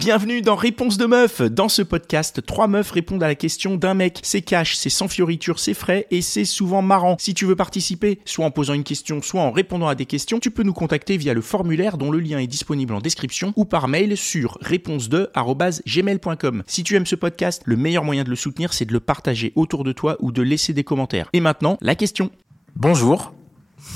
Bienvenue dans Réponse de meuf. Dans ce podcast, trois meufs répondent à la question d'un mec. C'est cash, c'est sans fioriture, c'est frais et c'est souvent marrant. Si tu veux participer, soit en posant une question, soit en répondant à des questions, tu peux nous contacter via le formulaire dont le lien est disponible en description ou par mail sur réponse2@gmail.com. Si tu aimes ce podcast, le meilleur moyen de le soutenir, c'est de le partager autour de toi ou de laisser des commentaires. Et maintenant, la question. Bonjour.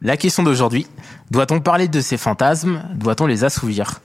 La question d'aujourd'hui, doit-on parler de ces fantasmes? Doit-on les assouvir?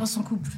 Dans son couple.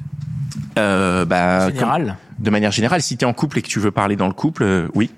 Euh, bah, Général comme- de manière générale, si tu es en couple et que tu veux parler dans le couple, euh, oui.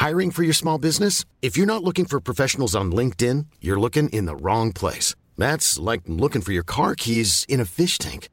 Hiring for your small business? If you're not looking for professionals on LinkedIn, you're looking in the wrong place. That's like looking for your car keys in a fish tank.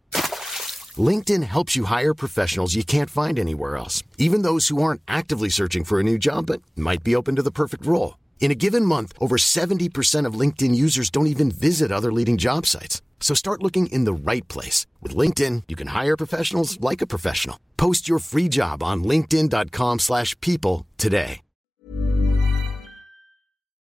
LinkedIn helps you hire professionals you can't find anywhere else, even those who aren't actively searching for a new job but might be open to the perfect role. In a given month, over 70% of LinkedIn users don't even visit other leading job sites. So start looking in the right place. With LinkedIn, you can hire professionals like a professional. Post your free job on linkedin.com/people slash people today.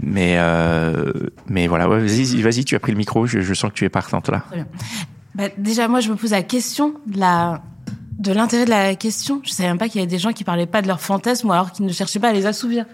Mais, euh, mais voilà, ouais, vas-y, vas-y, tu as pris le micro, je, je sens que tu es partante là. Très bien. Bah, déjà, moi, je me pose la question de la de l'intérêt de la question. Je savais même pas qu'il y avait des gens qui parlaient pas de leurs fantasmes ou alors qu'ils ne cherchaient pas à les assouvir.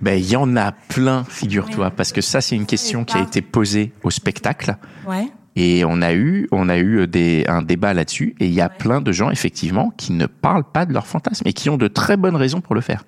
Ben, il y en a plein, figure-toi, parce que ça, c'est une question qui a été posée au spectacle. Ouais. Et on a eu, on a eu des, un débat là-dessus. Et il y a plein de gens, effectivement, qui ne parlent pas de leurs fantasmes et qui ont de très bonnes raisons pour le faire.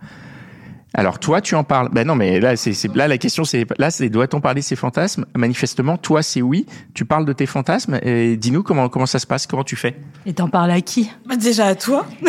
Alors toi, tu en parles. Ben non, mais là, c'est, c'est- là la question, c'est là, c'est doit-on parler de ces fantasmes? Manifestement, toi, c'est oui. Tu parles de tes fantasmes. Et dis-nous comment comment ça se passe, comment tu fais? Et t'en parles à qui? Bah, déjà à toi.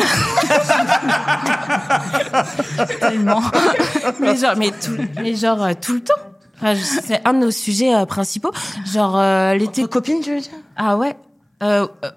Tellement. mais genre, mais tout, mais genre euh, tout le temps. Enfin, c'est un de nos sujets euh, principaux. Genre euh, l'été. copine, tu veux dire? Ah ouais. Euh, euh,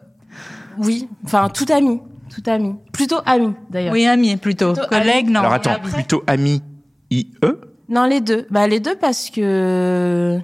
oui. Enfin, tout ami, tout ami. Plutôt ami d'ailleurs. Oui, ami plutôt. Plutôt Collègue, ami. non. Alors attends, après- plutôt ami IE. Non, les deux. Bah, les deux parce que.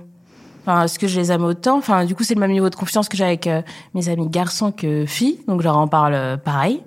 Enfin, est-ce que je les aime autant Enfin, du coup, c'est le même niveau de confiance que j'ai avec euh, mes amis garçons que filles, donc je leur en parle euh, pareil.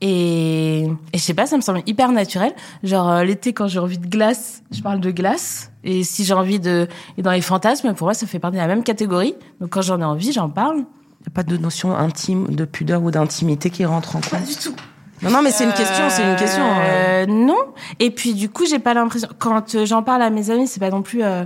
Et, et je sais pas, ça me semble hyper naturel. Genre euh, l'été, quand j'ai envie de glace, je parle de glace. Et si j'ai envie de, et dans les fantasmes, pour moi, ça fait partie de la même catégorie. Donc quand j'en ai envie, j'en parle. Il n'y a pas de notion intime, de pudeur ou d'intimité qui rentre en compte. du tout. Non, non, mais c'est une question, c'est une question. hein. Euh, non. Et puis du coup, j'ai pas l'impression. Quand euh, j'en parle à mes amis, c'est pas non plus. euh,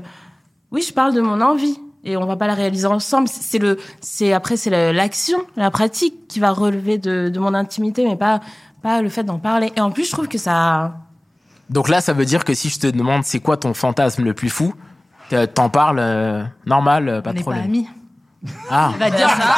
Oui, je parle de mon envie et on va pas la réaliser ensemble. C'est le, c'est après c'est l'action, la pratique qui va relever de, de mon intimité, mais pas pas le fait d'en parler. Et en plus, je trouve que ça. Donc là, ça veut dire que si je te demande c'est quoi ton fantasme le plus fou, t'en t'en parles euh, normal, pas On de pas problème. amis. Ah, Il va dire ça.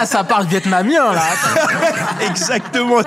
ah, ça parle vietnamien là. Exactement.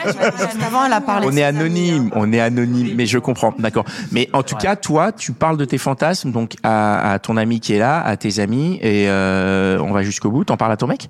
Avant, elle a parlé. On est anonyme, hein. on est anonyme, mais je comprends, d'accord. Mais en tout cas, toi, tu parles de tes fantasmes donc à, à ton ami qui est là, à tes amis, et euh, on va jusqu'au bout. T'en parles à ton mec?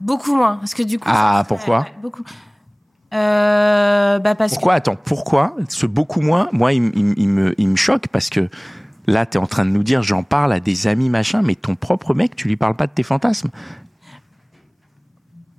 Beaucoup moins, parce que du coup. Ah, pourquoi? Beaucoup. Euh, bah parce Pourquoi? Attends, pourquoi? Ce beaucoup moins Moi, il, il me, il me choque parce que là, t'es en train de nous dire, j'en parle à des amis machin, mais ton propre mec, tu lui parles pas de tes fantasmes.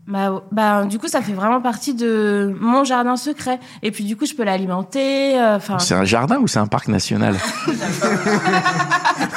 Bah, bah, du coup, ça fait vraiment partie de mon jardin secret. Et puis, du coup, je peux l'alimenter. euh, C'est un jardin ou c'est un parc national?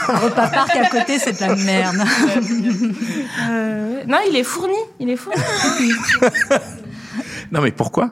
Repas parc à côté, c'est de la merde. euh, non, il est fourni. Il est fourni. Non, mais pourquoi?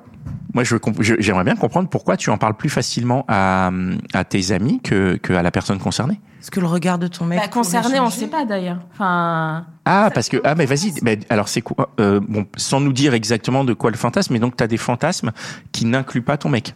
Moi, je j'aimerais bien comprendre pourquoi tu en parles plus facilement à, à tes amis que, que à la personne concernée. Est-ce que le regard de ton mec. Bah, concerné, on changer sait pas d'ailleurs. Enfin, Ah, parce que ah mais vas-y. mais alors c'est quoi euh, Bon, sans nous dire exactement de quoi le fantasme, mais donc t'as des fantasmes qui n'incluent pas ton mec.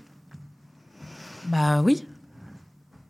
bah oui.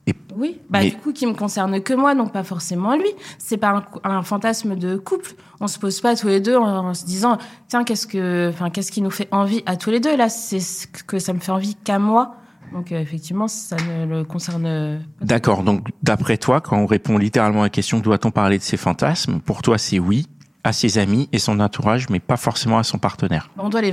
Et- oui. Bah mais- du coup, qui me concerne que moi, donc pas forcément lui. C'est pas un, fantasme de couple. On se pose pas tous les deux en, en se disant tiens qu'est-ce que, enfin qu'est-ce qui nous fait envie à tous les deux? Là, c'est ce que ça me fait envie qu'à moi. Donc euh, effectivement, ça ne le concerne. pas. D'accord. Donc d'après toi, quand on répond littéralement à la question doit-on parler de ses fantasmes, pour toi c'est oui à ses amis et son entourage, mais pas forcément à son partenaire. On doit les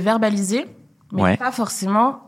verbaliser, mais Ouais. pas forcément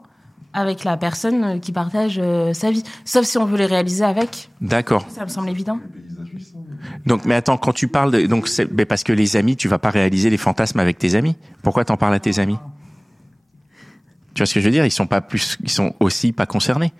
avec la personne qui partage euh, sa vie. Sauf si on veut les réaliser avec. D'accord. Ça me semble évident. Donc, mais attends, quand tu parles de, donc c'est, mais parce que les amis, tu vas pas réaliser les fantasmes avec tes amis? Pourquoi t'en parles à tes amis? Tu vois ce que je veux dire? Ils sont pas plus, ils sont aussi pas concernés.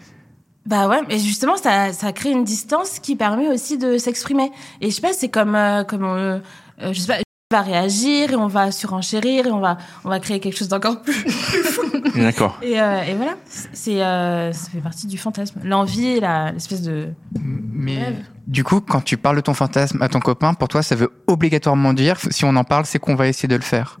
Bah ouais, mais justement, ça, ça crée une distance qui permet aussi de s'exprimer. Et je sais pas, c'est comme, euh, comme euh, euh, je sais pas, on va réagir et on va surenchérir et on va, on va créer quelque chose d'encore plus. D'accord. Et, euh, et voilà, c'est, euh, ça fait partie du fantasme. L'envie, la, l'espèce de. Mais Rêve. du coup, quand tu parles de ton fantasme à ton copain, pour toi, ça veut obligatoirement dire, si on en parle, c'est qu'on va essayer de le faire.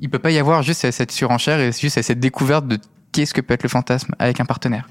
Il peut pas y avoir juste cette surenchère et juste cette découverte de qu'est-ce que peut être le fantasme avec un partenaire.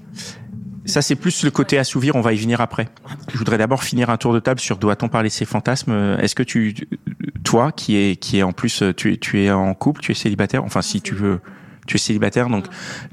Ça, c'est plus le côté assouvir, on va y venir après. Je voudrais d'abord finir un tour de table sur doit-on parler ses fantasmes Euh, Est-ce que tu, toi, qui est, qui est en plus, euh, tu es, tu es en couple, tu es célibataire, enfin, si tu veux, tu es célibataire, donc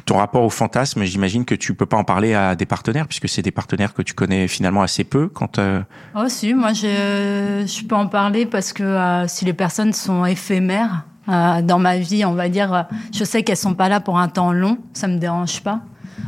ton rapport au fantasme, j'imagine que tu peux pas en parler à des partenaires, puisque c'est des partenaires que tu connais finalement assez peu quand, euh, Oh si, moi je, je peux en parler parce que euh, si les personnes sont éphémères euh, dans ma vie, on va dire, je sais qu'elles sont pas là pour un temps long, ça me dérange pas.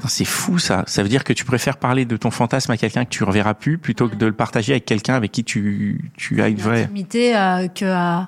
C'est fou ça. Ça veut dire que tu préfères parler de ton fantasme à quelqu'un que tu reverras plus plutôt que de le partager avec quelqu'un avec qui tu, tu as une vraie. Intimité euh, que, euh,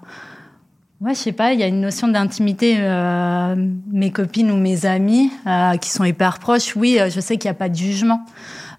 ouais, je sais pas, il y a une notion d'intimité. euh, mes copines ou mes amis euh, qui sont hyper proches, oui, euh, je sais qu'il n'y a pas de jugement.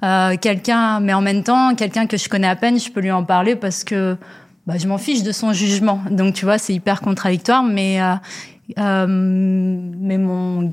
Euh, quelqu'un, mais en même temps, quelqu'un que je connais à peine, je peux lui en parler parce que bah, je m'en fiche de son jugement. Donc tu vois, c'est hyper contradictoire, mais euh, euh, mais mon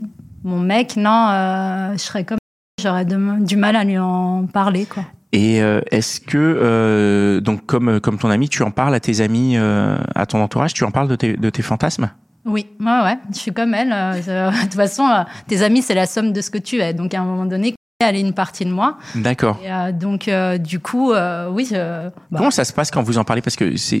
mon mec, non, je serais comme j'aurais du mal à lui en parler, quoi. Et euh, est-ce que euh, donc comme comme ton ami, tu en parles à tes amis, euh, à ton entourage, tu en parles de tes de tes fantasmes? Oui, ouais, ouais, je suis comme elle. euh, je- de toute façon, euh, tes amis, c'est la somme de ce que tu es. Donc, à un moment donné, elle est une partie de moi. D'accord. Et, euh, donc, euh, du coup, euh, oui. bah, Comment ça se passe quand vous en parlez? Parce que c'est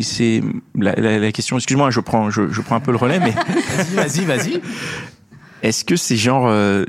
c'est la, la, la question. Excuse-moi, je prends je, je prends un peu le relais, mais Vas-y, vas-y. est-ce que c'est genre euh,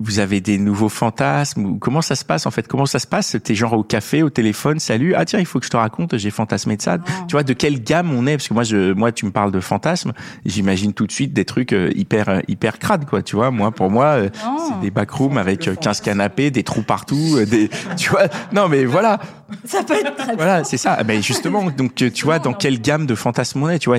vous avez des nouveaux fantasmes ou comment ça se passe en fait? Comment ça se passe? T'es genre au café, au téléphone, salut. Ah tiens, il faut que je te raconte, j'ai fantasmé de ça. Tu vois de quelle gamme on est? Parce que moi, je, moi, tu me parles de fantasmes, j'imagine tout de suite des trucs euh, hyper euh, hyper crades quoi. Tu vois, moi pour moi, euh, c'est des backrooms avec euh, 15 canapés, des trous partout, des tu vois? Non mais voilà. ça peut être très Voilà, c'est ça. Ben justement, donc tu vois dans quelle gamme de fantasmes on est. Tu vois,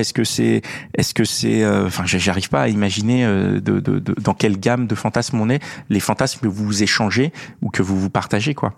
est-ce que c'est, est-ce que c'est, euh, enfin, j'arrive pas à imaginer euh, de, de, de- dans quelle gamme de fantasmes on est? Les fantasmes que vous échangez ou que vous vous partagez, quoi.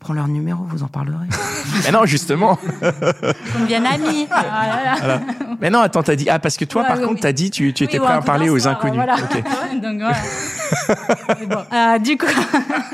Prends leur numéro, vous en parlerez. Mais non, justement. qu'on devienne amis. Ah là là. Mais non, attends, t'as dit ah parce que toi, Ouais, par oui, contre, oui. t'as dit tu, tu étais prêt à parler aux inconnus. Voilà. Donc, ouais. Bon, euh, du coup,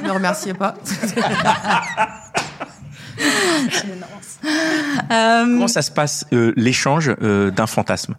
ne remerciez pas. euh, Comment ça se passe euh, l'échange euh, d'un fantasme?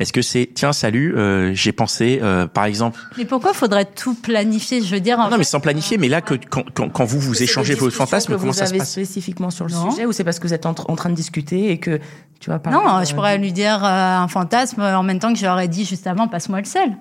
Est-ce que c'est tiens salut, euh, j'ai pensé euh, par exemple mais pourquoi faudrait tout planifier? Je veux dire, en non mais sans planifier, mais là que quand, quand, quand vous vous échangez vos fantasmes, comment vous ça se avez passe spécifiquement sur le Non. sujet ou c'est parce que vous êtes en, tr- en train de discuter et que tu vas parler Non, euh, je pourrais lui dire euh, un fantasme en même temps que j'aurais dit juste avant passe-moi le sel.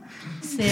Euh,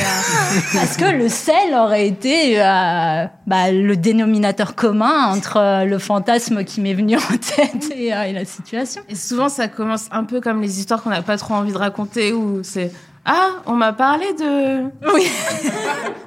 parce que le sel aurait été euh, bah, le dénominateur commun entre euh, le fantasme qui m'est venu en tête et, euh, et la situation. Et souvent, ça commence un peu comme les histoires qu'on n'a pas trop envie de raconter, où c'est Ah, on m'a parlé de. Oui.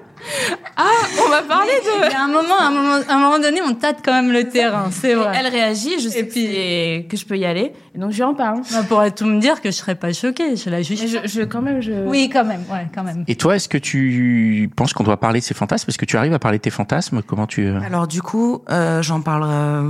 Ah, on m'a parlé de. Il y a un moment, un moment, à un moment donné, on tâte quand même le terrain, c'est vrai. elle réagit, je sais Et puis- que, je peux y aller, et donc je lui en parle. On pourrait tout me dire que je serais pas choquée, je la juge. Je quand même, je. Oui, quand même, ouais, quand même. Et toi, est-ce que tu penses qu'on doit parler de ces fantasmes? Est-ce que tu arrives à parler de tes fantasmes Comment tu euh, Alors du coup, euh, j'en parle. euh,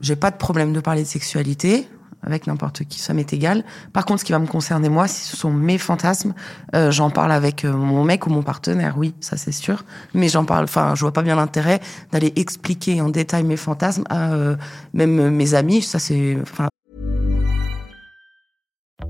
J'ai pas de problème de parler de sexualité avec n'importe qui, ça m'est égal. Par contre, ce qui va me concerner moi, si ce sont mes fantasmes, euh, j'en parle avec euh, mon mec ou mon partenaire, oui, ça c'est sûr. Mais j'en parle, enfin, je vois pas bien l'intérêt d'aller expliquer en détail mes fantasmes à euh, même euh, mes amis. Ça c'est, enfin,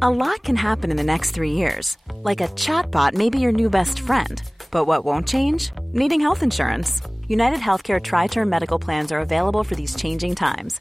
A lot can happen in the next three years. Like a chatbot may be your new best friend. But what won't change? Needing health insurance. United Healthcare Tri Term Medical Plans are available for these changing times.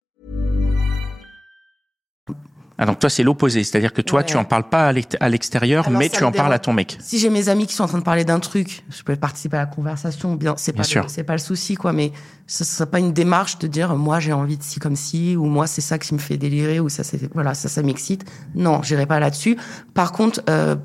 Ah, donc toi, c'est l'opposé. C'est-à-dire que toi, Ouais. tu en parles pas à l'ext- à l'extérieur, mais tu en parles à ton mec. Si j'ai mes amis qui sont en train de parler d'un truc, je peux participer à la conversation. Bien, c'est pas c'est pas le souci quoi, mais ce serait pas une démarche de dire moi j'ai envie de ci comme ci ou moi c'est ça qui me fait délirer ou ça c'est voilà ça ça m'excite. Non, j'irai pas là-dessus. Par contre, euh,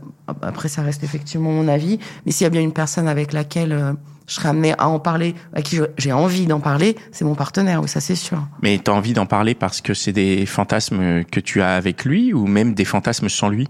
après ça reste effectivement mon avis, mais s'il y a bien une personne avec laquelle euh, je serais amenée à en parler, à qui j'ai envie d'en parler, c'est mon partenaire, oui ça c'est sûr. Mais t'as envie d'en parler parce que c'est des fantasmes que tu as avec lui ou même des fantasmes sans lui?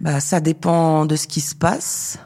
Bah, ça dépend de ce qui se passe.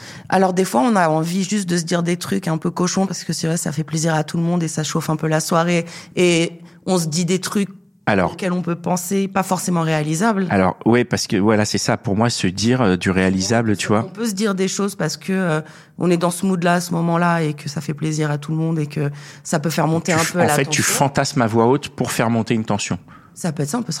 Alors des fois, on a envie juste de se dire des trucs un peu cochons parce que c'est vrai, ça fait plaisir à tout le monde et ça chauffe un peu la soirée et on se dit des trucs Alors, auxquels on peut penser, pas forcément réalisables. alors ouais, parce que voilà, c'est ça. Pour moi, se dire euh, du réalisable, tu On vois. peut se dire des choses parce que euh, on est dans ce mood-là à ce moment-là et que ça fait plaisir à tout le monde et que ça peut faire monter Tu- un peu en la fait, tu fantasmes à voix haute pour faire monter une tension. Ça peut être ça, on peut se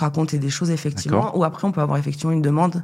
raconter des choses effectivement ou après on peut avoir effectivement une demande.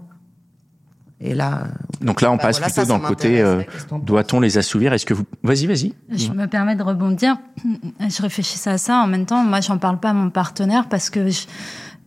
Et là, euh, Donc là, on bah passe voilà, plutôt ça, ça dans le côté euh, doit-on les assouvir? Est-ce que vous Vas-y, vas-y. Je me permets de rebondir. Je réfléchissais à ça en même temps. Moi, j'en parle pas à mon partenaire parce que je-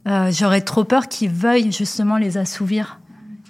euh, j'aurais trop peur qu'il veuille justement les assouvir.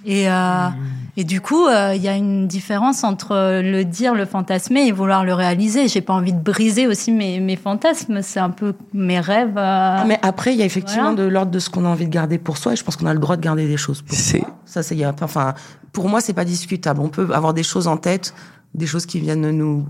Et, euh, et du coup, euh, il y a une différence entre le dire, le fantasmer et vouloir le réaliser. J'ai pas envie de briser aussi mes, mes fantasmes. C'est un peu mes rêves. euh, Mais après, il y a effectivement Voilà. de l'ordre de ce qu'on a envie de garder pour soi, et je pense qu'on a le droit de garder des choses pour C'est- soi. Ça, c'est, enfin, pour moi, c'est pas discutable. On peut avoir des choses en tête, des choses qui viennent nous,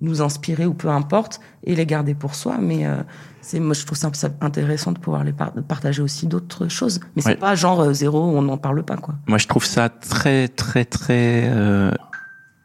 nous inspirer ou peu importe, et les garder pour soi, mais, euh, c'est, moi, je trouve ça ça intéressant de pouvoir les par- de partager aussi d'autres choses. Mais c'est Ouais. pas genre euh, zéro, on n'en parle pas, quoi. Moi, je trouve ça très, très, très euh,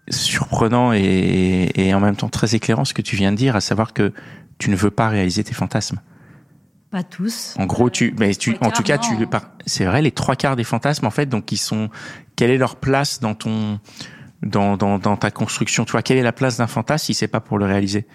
surprenant et, et en même temps très éclairant ce que tu viens de dire, à savoir que tu ne veux pas réaliser tes fantasmes. Pas tous. En gros, tu, mais tu, en tout cas, tu, c'est vrai, les trois quarts des fantasmes, en fait, donc ils sont, quelle est leur place dans ton, dans, dans, dans ta construction, tu vois, quelle est la place d'un fantasme si c'est pas pour le réaliser?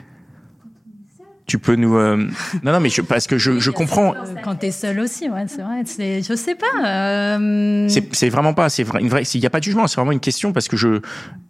Tu peux nous, euh, non, non, mais je, parce que je, je comprends, Quand t'es seul aussi, ouais, c'est vrai. C'est, je sais pas. euh, C'est c'est vraiment pas, c'est vrai, une vraie, il n'y a pas de jugement, c'est vraiment une question parce que je,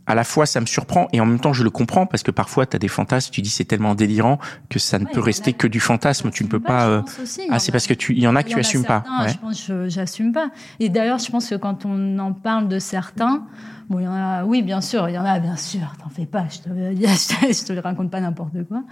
à la fois ça me surprend et en même temps je le comprends parce que parfois tu as des fantasmes, tu dis c'est tellement délirant que ça ne Ouais, peut rester a que du fantasme, tu ne peux pas. euh, aussi, Ah, c'est a- parce que tu, il y en a que y tu assumes pas. certains, ouais. Je pense que j'assume pas. Et d'ailleurs, je pense que quand on en parle de certains, bon, il y en a, oui, bien sûr, il y en a, bien sûr, t'en fais pas, je te, je te, je te raconte pas n'importe quoi.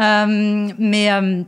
Euh, mais euh,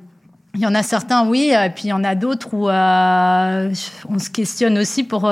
il y en a certains, oui, et puis il y en a d'autres où on se questionne aussi pour.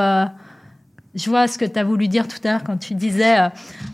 Je vois ce que tu as voulu dire tout à l'heure quand tu disais euh,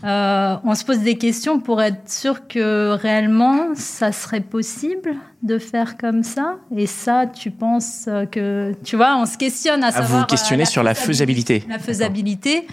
euh, on se pose des questions pour être sûr que réellement ça serait possible de faire comme ça. Et ça, tu penses euh, que. Tu vois, on se questionne à Ah, savoir. vous vous euh, questionnez sur la faisabilité. La faisabilité.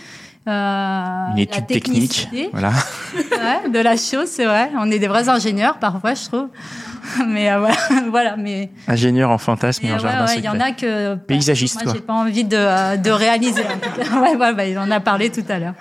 Euh, Une étude technique, voilà. ouais, de la chose, c'est vrai. On est des vrais ingénieurs parfois, je trouve. Mais euh, voilà, voilà, mais Ingénieur en fantasme et, en ouais, jardin ouais, il y en a que Paysagiste, moi j'ai pas envie de, euh, de réaliser en tout cas. Ouais, ouais, bah, il en a parlé tout à l'heure.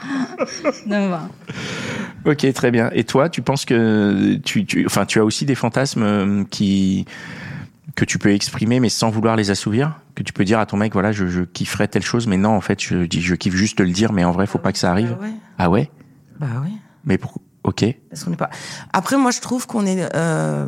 Donc voilà. Ok, très bien. Et toi, tu penses que tu, tu, enfin, tu as aussi des fantasmes qui que tu peux exprimer mais sans vouloir les assouvir que tu peux dire à ton mec voilà je, je kifferais telle chose mais non en fait je dis je kiffe juste de le dire mais en vrai faut pas que ça arrive Bah ouais. ah ouais? Bah oui. mais pour ok Parce qu'on n'est pas. Après, moi, je trouve qu'on est, euh,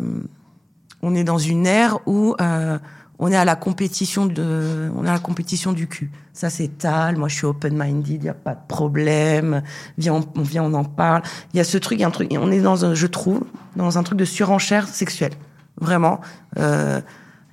on est dans une ère où euh, on est à la compétition de, on est à la compétition du cul. Ça s'étale. Moi, je suis open-minded. Il y a pas de problème. Viens, on, on vient, on en parle. Il y a ce truc, y a un truc. On est dans, un, je trouve, dans un truc de surenchère sexuelle. Vraiment. Euh,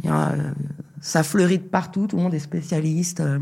euh, ça fleurit de partout. Tout le monde est spécialiste. euh,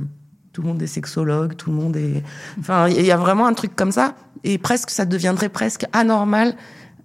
tout le monde est sexologue, tout le monde est. Enfin, il y a vraiment un truc comme ça, et presque, ça deviendrait presque anormal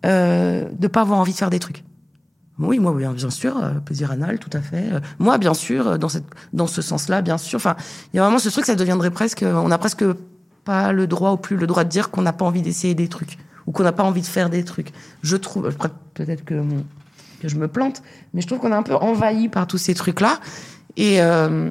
euh, de pas avoir envie de faire des trucs. Oui, moi, bien, sûr, plaisir anal, tout à fait. Moi, bien sûr, dans cette, dans ce sens-là, bien sûr. Enfin, il y a vraiment ce truc, ça deviendrait presque, on a presque pas le droit ou plus le droit de dire qu'on n'a pas envie d'essayer des trucs ou qu'on n'a pas envie de faire des trucs. Je trouve, peut-être que, mon- que je me plante, mais je trouve qu'on est un peu envahi par tous ces trucs-là, et euh,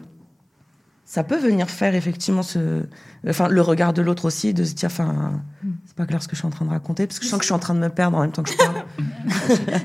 ça peut venir faire effectivement ce, enfin, le regard de l'autre aussi, de se dire, enfin, c'est pas clair ce que je suis en train de raconter, parce que je sens que je suis en train de me perdre en même temps que je parle.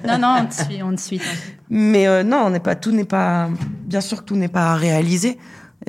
Non, non, on te suit, on te suit. Mais euh, non, on n'est pas, tout n'est pas, bien sûr que tout n'est pas réalisé.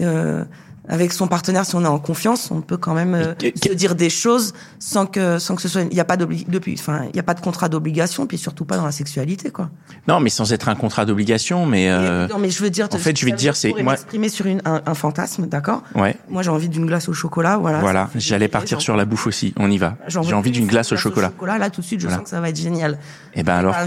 Euh, avec son partenaire, si on est en confiance, on peut quand même euh, se dire des choses sans que sans que ce soit. Il n'y a pas depuis, enfin, il y a pas de contrat d'obligation, puis surtout pas dans la sexualité, quoi. Non, mais sans être un contrat d'obligation, mais euh, non, mais je veux dire. en fait, je vais te dire, c'est- moi. Exprimer sur une, un, un fantasme, d'accord? ouais. Moi, j'ai envie d'une glace au chocolat, voilà. Voilà, j'allais partir sur la bouffe aussi. On y va. J'ai envie d'une glace au chocolat. Là, tout de suite, je Voilà. sens que ça va être génial. Et ben alors, Bah,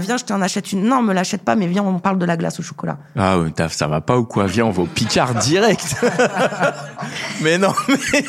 viens, je t'en achète une. Non, me l'achète pas, mais viens, on parle de la glace au chocolat. ah ouais, ça va pas ou quoi? Viens, on va au Picard direct. mais non, mais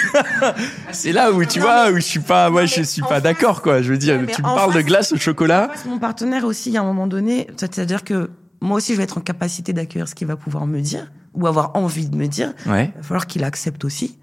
c'est là où tu vois où je suis pas, moi je suis pas d'accord quoi. Je veux dire, Ouais, tu me parles de glace au chocolat. Mon partenaire aussi, à un moment donné, c'est-à-dire que moi aussi, je vais être en capacité d'accueillir ce qu'il va pouvoir me dire ou avoir envie de me dire. Ouais. Il va falloir qu'il accepte aussi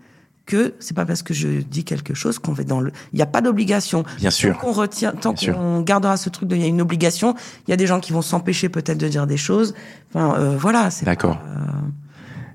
que c'est pas parce que je dis quelque chose qu'on va dans le. Il n'y a pas d'obligation. Bien sûr. Tant qu'on retient, tant Bien sûr. qu'on gardera ce truc de il y a une obligation, il y a des gens qui vont s'empêcher peut-être de dire des choses. Enfin, euh, voilà. c'est D'accord. pas, euh,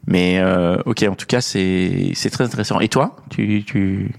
Mais euh, ok, en tout cas, c'est c'est très intéressant. Et toi, tu tu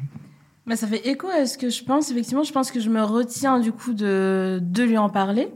Bah, ça fait écho à ce que je pense. Effectivement, je pense que je me retiens du coup de, de lui en parler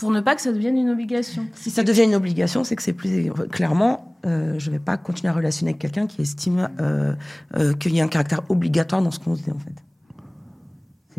pour ne pas que ça devienne une obligation. Si ça devient une obligation, c'est que c'est plus clairement, euh, je vais pas continuer à relationner avec quelqu'un qui estime euh, euh, qu'il y a un caractère obligatoire dans ce qu'on se dit en fait.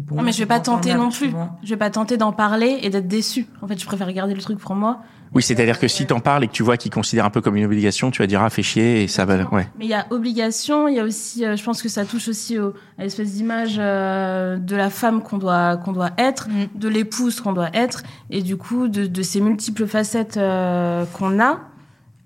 C'est pour Non, moi, mais je vais pas tenter non plus. Je vais pas tenter d'en parler et d'être déçu. En fait, je préfère garder le truc pour moi. Oui, c'est-à-dire que si t'en parles et que tu vois qu'il considère un peu comme une obligation, tu vas dire ah fais chier et ça va. Ouais. Mais il y a obligation, il y a aussi, euh, je pense que ça touche aussi au, à l'espèce d'image euh, de la femme qu'on doit qu'on doit être, Mm. de l'épouse qu'on doit être, et du coup de, de ces multiples facettes euh, qu'on a,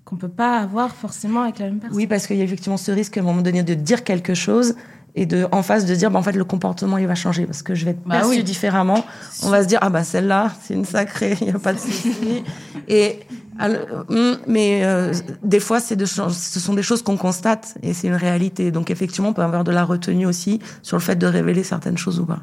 qu'on peut pas avoir forcément avec la même personne. Oui, parce qu'il y a effectivement ce risque à un moment donné de dire quelque chose et de en face de dire bah, en fait le comportement il va changer parce que je vais être Bah oui. différemment. On va se dire ah bah celle-là c'est une sacrée, il y a pas de souci. et alors, hum, mais euh, des fois c'est de ce sont des choses qu'on constate et c'est une réalité. Donc effectivement on peut avoir de la retenue aussi sur le fait de révéler certaines choses ou pas.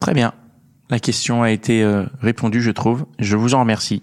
Très bien. La question a été euh, répondue, je trouve. Je vous en remercie.